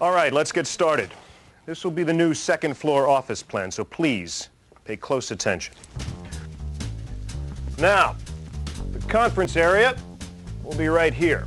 All right, let's get started. This will be the new second floor office plan, so please pay close attention. Now, the conference area will be right here,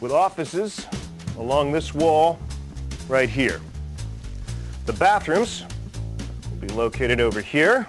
with offices along this wall right here. The bathrooms will be located over here,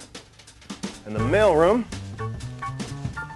and the mailroom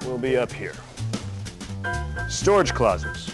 will be up here. Storage closets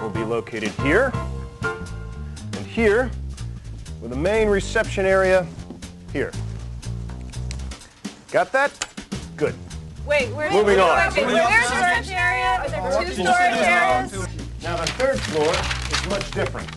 will be located here here, with the main reception area here. Got that? Good. Wait, where's Moving on. Wait, wait, where's the storage area? Are there two storage areas? Now, the third floor is much different.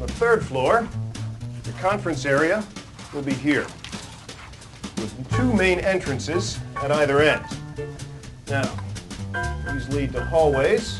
On the third floor, the conference area will be here, with two main entrances at either end. Now, these lead to hallways,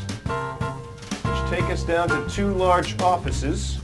take us down to two large offices,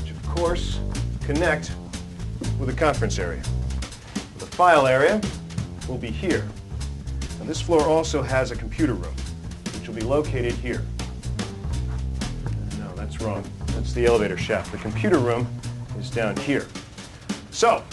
which of course connect with the conference area. The file area will be here. And this floor also has a computer room, which will be located here. No, that's wrong. That's the elevator shaft. The computer room is down here. So,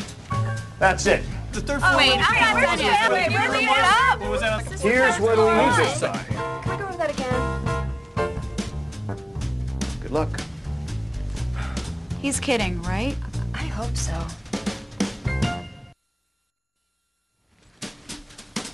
that's it. The third Oh, floor. wait, I'm not was- understanding. Wait, where's the up? What was that? Here's where we need this side. Can we go over that again? Good luck. He's kidding, right? I hope so.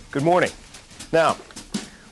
Good morning. Now,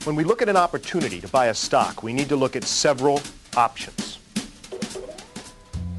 when we look at an opportunity to buy a stock, we need to look at several options.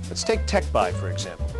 Let's take TechBuy, for example.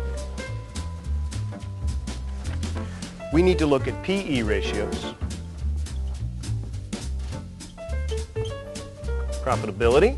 We need to look at PE ratios, profitability,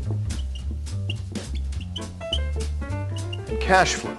and cash flow.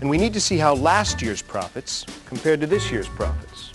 And we need to see how last year's profits compared to this year's profits.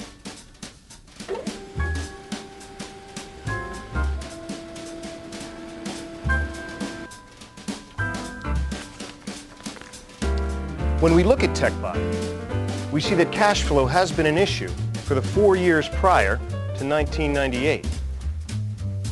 When we look at TechBot, we see that cash flow has been an issue for the four years prior to 1998.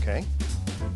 Okay?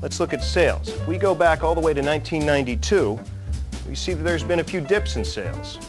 Let's look at sales. If we go back all the way to 1992, we see that there's been a few dips in sales.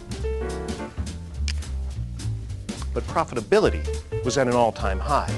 But profitability was at an all-time high.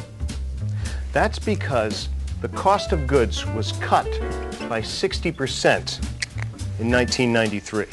That's because the cost of goods was cut by 60% in 1993.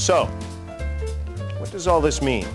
So, what does all this mean?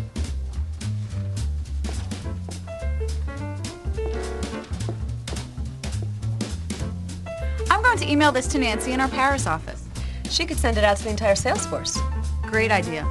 I'm going to email this to Nancy in our Paris office. She could send it out to the entire sales force. Great idea.